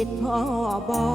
ิดพ่อบอ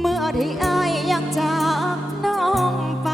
เมื่อที่อายยังจากน้องไป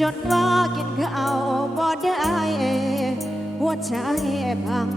จนว่ากินข้าวบ่ได้ หัวใจพัง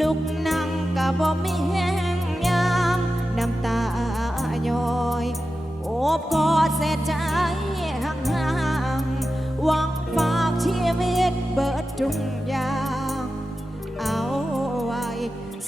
ลุกนั่งก็บ่มีแห้งยามน้ำตาย้อยโอบกอดเสียใจห่างๆหวังฝากชีวิตเบิดทุกอย่างเอาไว้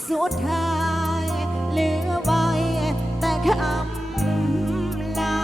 สุดท้ายเหลือ คำลา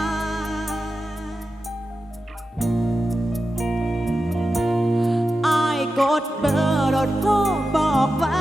อายกดเบอร์รถโทรบอกว่า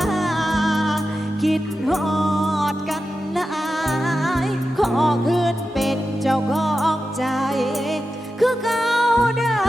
คิดฮอดกันหลายขอคืนเป็นเจ้าของใจ คือเกาได้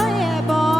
บอ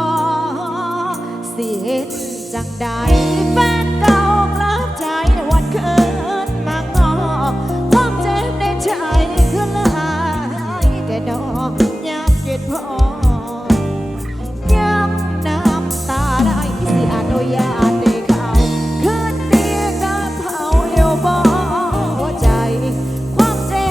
กสิเห็นจังใด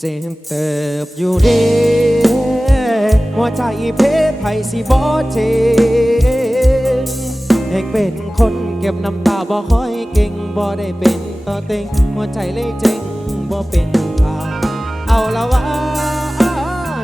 เจ็บเติบอยู่เดีหัวใจเพไผสิบ่เจ็บเอกเป็นคนเก็บน้ำตาบ่ค่อยเก่งบ่ได้เป็นต่อเต็งหัวใจเลยเจ็งบ่เป็นทางเอาละว่า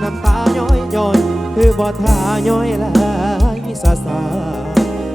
น้ำตาย้อยย้อยคือบ่ทาย้อยหลายสาสา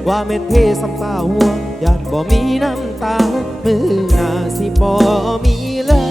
ว่าเม็นเทสำตาหัวญาติบ่มีน้ำตามือหน้าสิบ่มีเลย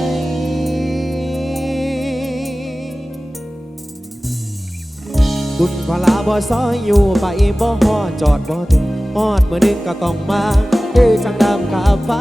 บุญพลาบ่ซอยอยู่ไปบ่ฮอดจอดบ่ถึงฮอดเมื่อนึงก็ต้องมาคือจังดำกับไฟ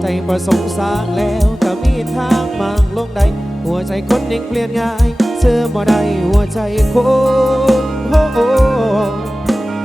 ใจประสงค์สางแล้วก็มีทางมางลงใดหัวใจคนยังเปลี่ยนง่ายเสื้อบ่ได้หัวใจคนโอ้โอ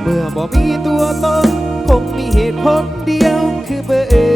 เมื่อบ่มีตัวตนคงมีเหตุผลเดียวคือเบอร์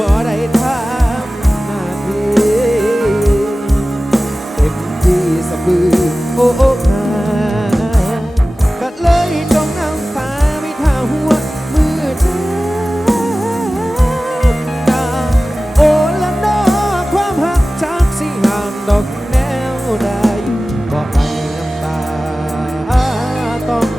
บ่ได้ทำหน้าที่เต็มที่สะบือโอ้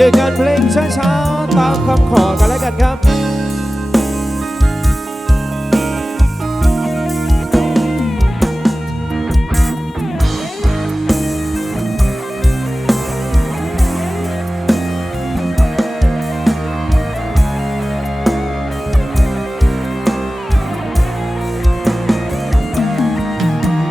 ด้วยการเพลงช้าๆ ตามคำขอกันแล้วกันครับ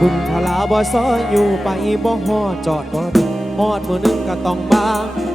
บุญพลาบ่ซอยอยู่ไปบ่ฮอดจอดบ่ งฮอดมือนึงก็ต้องมา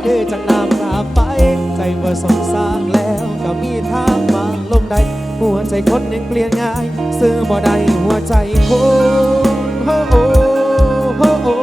คือจังน้ำตาไป ใจบ่สงสารแล้วก็มีทางมาลงใดหัวใจคนยังเปลี่ยนง่าย ซื้อบ่ได้หัวใจคนโอ้โอ้โอ้โอ้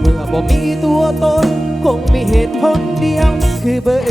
เมื่อบ่มีตัวตน คงมีเหตุผลเดียว คือเบอร์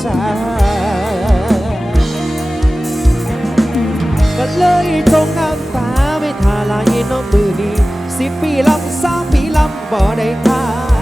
ใจก็เลยจงน้ำ น้องมือนี้สิบปีลำสามปีลำบ่ได้ท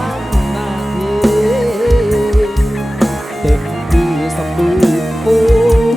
ำหน้าทีเต็มที่สมบูรณ์โอ้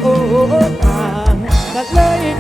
โอ้โอ้ทางก็เลย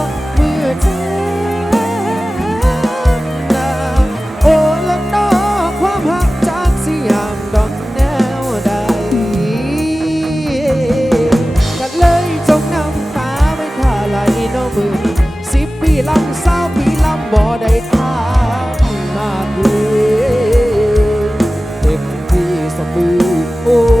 ม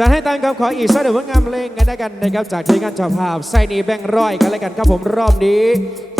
จะให้ตามคำขออีกสักหนึ่งผลงานเพลงกันได้กันนะครับจากทีมงานเจ้าภาพไซนีแบงร้อยกันแล้วกันครับผมรอบนี้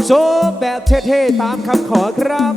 โชว์แบบเท่ๆตามคำขอครับ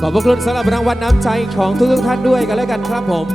ขอบพระคุณสำหรับรางวัลน้ำใจของทุกๆท่านด้วยกันแล้วกันครับผม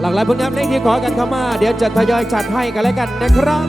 หลากหลายผลงานเพลงที่ขอกันเข้ามา เดี๋ยวจะทยอยจัดให้กันแล้วกันนะครับ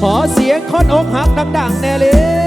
ขอเสียงคนอกหักดังๆแน่เร็ว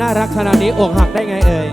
น่ารักขนาดนี้อกหักได้ไงเอ่ย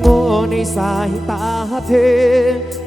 โง่ในสายตาเธอ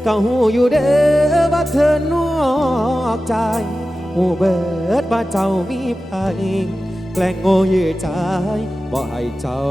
ก็หูอยู่เด้อว่าเธอนอกใจหูเบิดว่าเจ้ามีภัยแกล้งโง่เยือใจบ่ให้เจ้า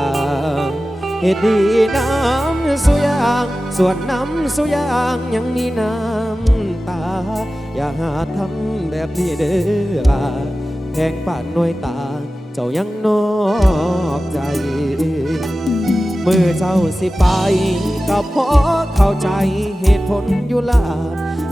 ลา เหตุดีน้ำสุยางส่วนน้ำสุยางยังมีน้ำตา อย่าหาทำแบบนี้เด้อลาแพงป่านหน่วยตา เจ้ายังนอกใจเมื่อเจ้าสิไปก็เพราะเข้าใจเหตุผลอยู่ละ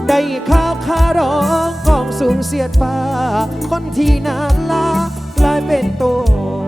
ได้ข่าวคารองกองสูงเสียดฟ้า คนที่นานลากลายเป็นตัว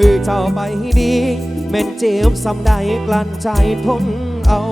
มือเจ้าไปดี แม่นเจ็บสำใดกลั้นใจทนเอา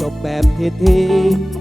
จบแบบทีที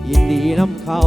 ยินดีนำเขา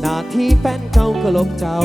หน้าที่แฟนเก่าก็ลบเจ้า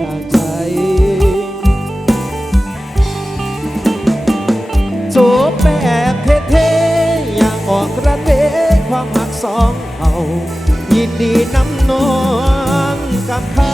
จากใจจบแบบเท่ๆอย่างออกกระเตะความหักสองเอา ยินดีนำนองกับเขา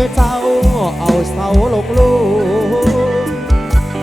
เมื่อเจ้าเอาเสาลงลูก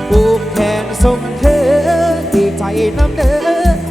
ผูกแขนส่งเธอดีใจน้ำเด้อ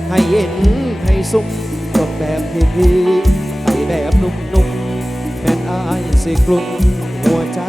ให้เย็นให้สุขจบแบบทีๆไปแบบนุ่มๆแม่นอายสิกลุ่มหัวใจ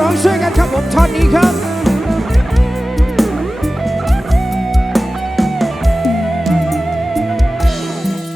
ร้องช่วยกันครับผมท่อนนี้ครับ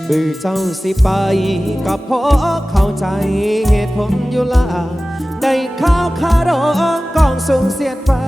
บือเจ้าสิไปก็พราะเข้าใจเหตุผลอยู่ละได้ข้าวคารองกองสูงเสียดฟ้า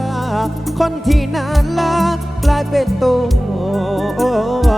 คนที่นานลากลายเป็นตัว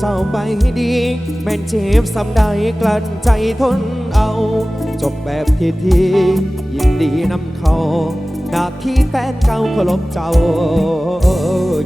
เจ้าไปดี แม่นเจ็บสำใดกลั้นใจทนเอา จบแบบทีทียินดีนำเขาหน้าที่แฟนเก่าเคารพเจ้า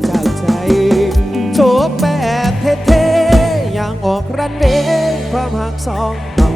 จากใจ จบแบบเท่ๆอย่างออกรันเวความหักสองเรา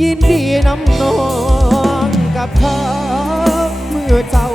ยินดีนำนองกับเขาเมื่อเจ้า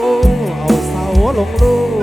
เอาเสาลงลูก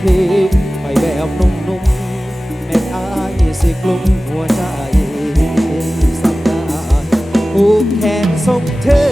เท่ๆไปแบบนุ่มๆแม่อายสิกลุ่มหัวใจสัปดาห์ผูกแขนส่งเธอ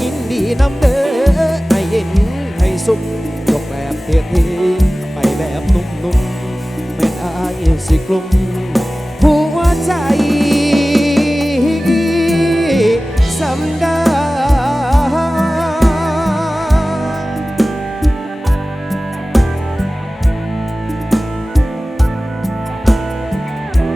ยินดีนำเด้อให้เย็นให้สุขยกแบบเท่ๆไปแบบนุ่มๆแม่อายสิกลุ่มหัวใจสำได้ผ่า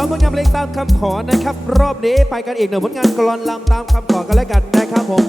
องผลงานเพลงตามคำขอนะครับ รอบนี้ไปกันอีกหนึ่งผลงานกลอนลำตามคำขอกันแล้วกันนะครับผม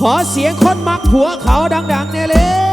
ขอเสียงคนมักผัวเขาดังๆเนี่ยเลย